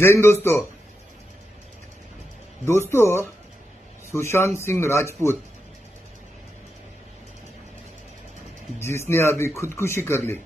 जय हिंद दोस्तों। दोस्तों, सुशांत सिंह राजपूत, जिसने अभी खुदकुशी कर ली,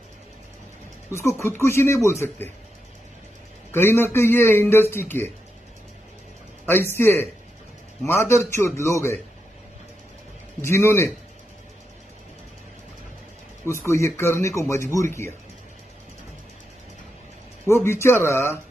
उसको खुदकुशी नहीं बोल सकते। कहीं ना कहीं ये इंडस्ट्री के ऐसे मादर लोग हैं, जिन्होंने उसको ये करने को मजबूर किया। वो बेचारा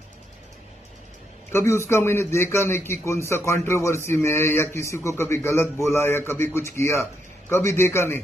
कभी उसका मैंने देखा नहीं कि कौन सा कंट्रोवर्सी में है, या किसी को कभी गलत बोला, या कभी कुछ किया। कभी देखा नहीं।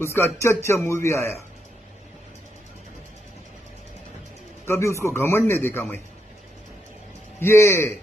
उसका अच्छा अच्छा मूवी आया। कभी उसको घमंड नहीं देखा मैं। ये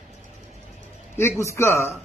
एक उसका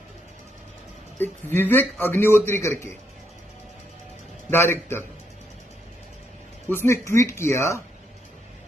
एक विवेक अग्निहोत्री करके डायरेक्टर उसने ट्वीट किया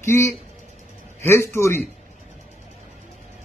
कि, है स्टोरी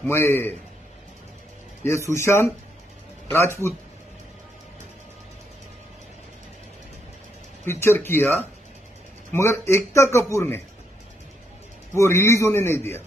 मैं ये सुशांत राजपूत पिक्चर किया, मगर एकता कपूर ने वो रिलीज़ होने नहीं दिया।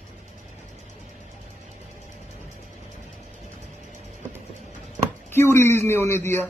क्यों रिलीज़ नहीं होने दिया?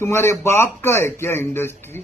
तुम्हारे बाप का है क्या इंडस्ट्री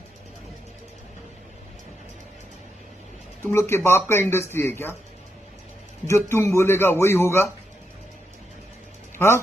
तुम लोग के बाप का इंडस्ट्री है क्या? जो तुम बोलेगा वही होगा। हाँ?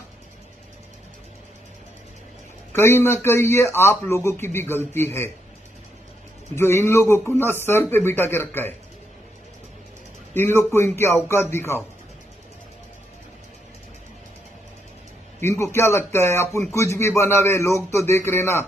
कहीं ना कहीं ये आप लोगों की भी गलती है, जो इन लोगों को ना सर पे बिठा के रखा है। इन लोग को इनकी औकात दिखाओ। इनको क्या लगता है अपन कुछ भी बनावे, लोग तो देख रहे ना।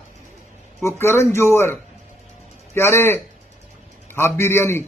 वो करण जोहर, क्या रे? हाफ़ बिरयानी।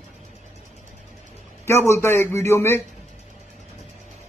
क्या बोलता है एक वीडियो में?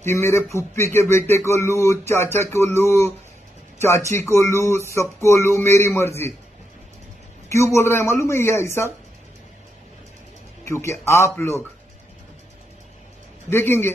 कि मेरे फुप्पी के बेटे को लू, चाचा को लू, चाची को लू, सबको लू, मेरी मर्ज़ी। क्यों बोल रहे है, मालूम है यह ऐसा? क्योंकि आप लोग देखेंगे,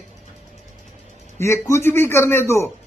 ये कुछ भी करने दो,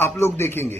आप लोग देखेंगे।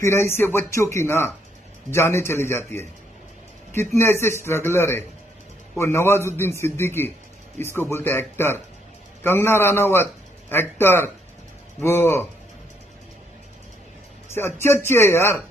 फिर ऐसे बच्चों की ना जाने चली जाती है। कितने ऐसे स्ट्रगलर है। वो नवाजुद्दीन सिद्दीकी, इसको बोलते एक्टर। कंगना रानावत एक्टर, वो से अच्छे अच्छे है यार।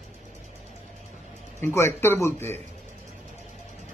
इनको एक्टर बोलते हैं।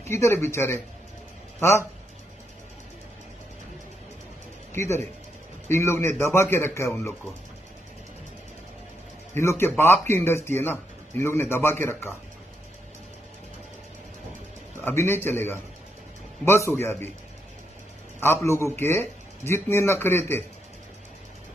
किधर है बेचारे? हा? किधर है? इन लोग ने दबा के रखा है उन लोग को। इन लोग के बाप की इंडस्ट्री है ना? इन लोग ने दबा के रखा। अभी नहीं चलेगा। बस हो गया अभी। आप लोगों के जितने नखरे थे,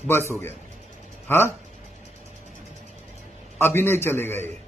बस हो गया। हाँ? अभी नहीं चलेगा ये।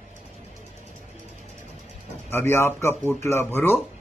अभी आपका पोटला भरो।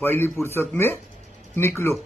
पहली फुर्सत में निकलो।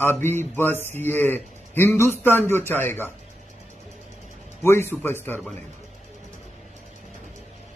अभी बस ये हिंदुस्तान जो चाहेगा, वही सुपरस्टार बनेगा।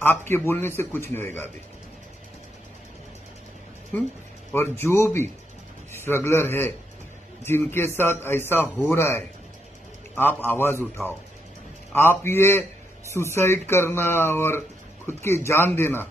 आपके बोलने से कुछ नहीं होगा अभी। हुँ? और जो भी स्ट्रगलर है, जिनके साथ ऐसा हो रहा है, आप आवाज़ उठाओ। आप ये सुसाइड करना और खुद की जान देना,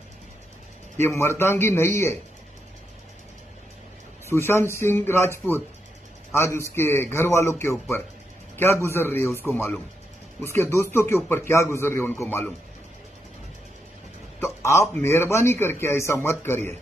ये मर्दांगी नहीं है। सुशांत सिंह राजपूत आज उसके घर वालों के ऊपर क्या गुजर रही है उसको मालूम? उसके दोस्तों के ऊपर क्या गुजर रही है उनको मालूम? तो आप मेहरबानी करके ऐसा मत करिए।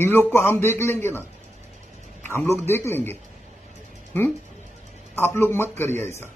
इन लोग को हम देख लेंगे ना। हम लोग देख लेंगे। हम्म? आप लोग मत करिए ऐसा।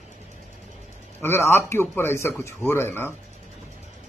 अगर आपके ऊपर ऐसा कुछ हो रहा है ना,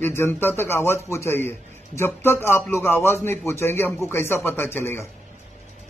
ये जनता तक आवाज़ पहुंचाइए। जब तक आप लोग आवाज़ नहीं पहुंचाएँगे, हमको कैसा पता चलेगा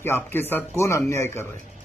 कि आपके साथ कौन अन्याय कर रहा है?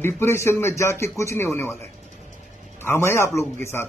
डिप्रेशन में जाके कुछ नहीं होने वाला है। हम है आप लोगों के साथ।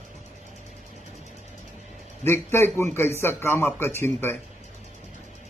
देखता है कौन कैसा काम आपका छीनता है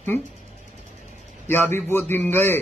हुँ? या अभी वो दिन गए।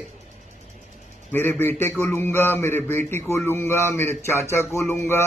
मेरे बेटे को लूँगा, मेरे बेटी को लूँगा, मेरे चाचा को लूँगा,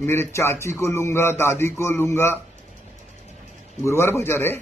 मेरे चाची को लूँगा, दादी को लूँगा। गुरुवार बाज़ार है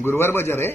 गुरुवार बाज़ार है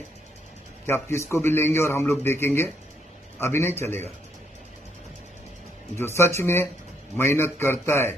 कि आप किसको भी लेंगे और हम लोग देखेंगे? अभी नहीं चलेगा। जो सच में मेहनत करता है,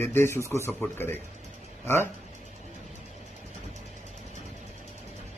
ये देश उसको सपोर्ट करेगा। हाँ?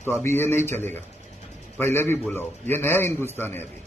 तो अभी ये नहीं चलेगा। पहले भी बोला हो। ये नया हिंदुस्तान है अभी।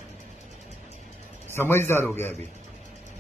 समझदार हो गया अभी।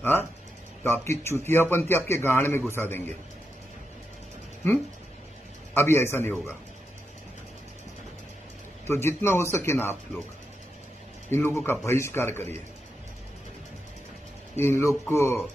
हाँ? तो आपकी चुतियापंथी आपके गांड में घुसा देंगे। हम्म? अभी ऐसा नहीं होगा। तो जितना हो सके ना आप लोग, इन लोगों का बहिष्कार करिए। इन लोग को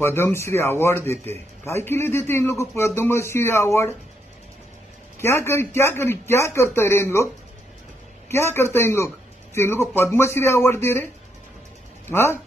पद्मश्री अवार्ड देते काय के लिए देते इन लोग को पद्मश्री अवार्ड? क्या कर क्या कर, क्या करते रहे इन लोग? क्या करते हैं इन लोग? तो इन लोग को पद्मश्री अवार्ड दे रहे हा।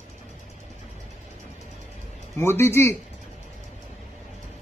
मोदी जी,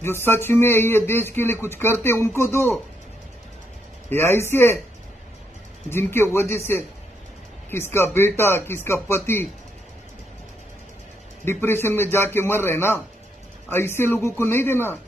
जो सच में ये देश के लिए कुछ करते उनको दो। या ऐसे जिनके वजह से किसका बेटा, किसका पति डिप्रेशन में जाके मर रहे ना, ऐसे लोगों को नहीं देना।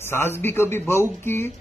सास भी कभी बहू की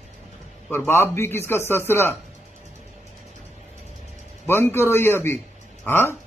और बाप भी किसका ससरा? बंद करो ये अभी। हाँ?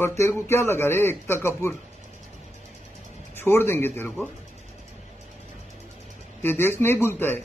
और तेरे को क्या लगा रे, एकता कपूर? छोड़ देंगे तेरे को। ये देश नहीं भूलता है।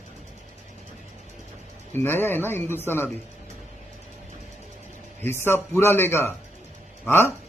नया है ना हिंदुस्तान अभी। हिस्सा पूरा लेगा। हाँ?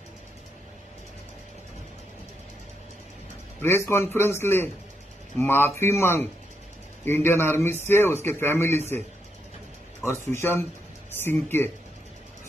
प्रेस कॉन्फ्रेंस ले माफ़ी मांग। इंडियन आर्मी से, उसके फैमिली से। और सुशांत सिंह के,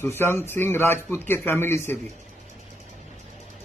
सुशांत सिंह राजपूत के फैमिली से भी।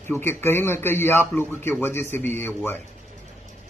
क्योंकि कहीं ना कहीं आप लोगों के वजह से भी ये हुआ है।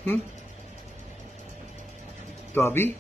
हुँ? तो अभी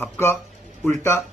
आपका उल्टा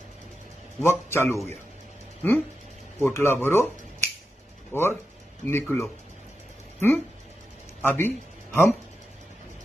वक्त चालू हो गया। हम्म? पोटला भरो और निकलो। हम्म? अभी हम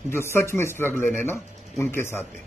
जो सच में स्ट्रगल है ना, उनके साथ है।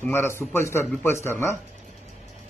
तुम्हारा सुपर स्टार सुपरस्टार विपरस्टार ना,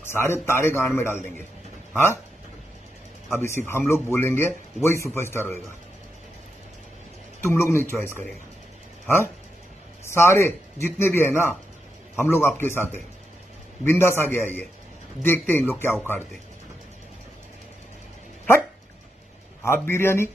सारे तारे गांड में डाल देंगे। हाँ? अब इसी हम लोग बोलेंगे, वही सुपरस्टार होएगा। तुम लोग नहीं चॉइस करेगा। हाँ? सारे, जितने भी है ना, हम लोग आपके साथ है। बिंदास आगे आइए। देखते हैं इन लोग क्या उखाड़ते हट! हाफ़ बिरयानी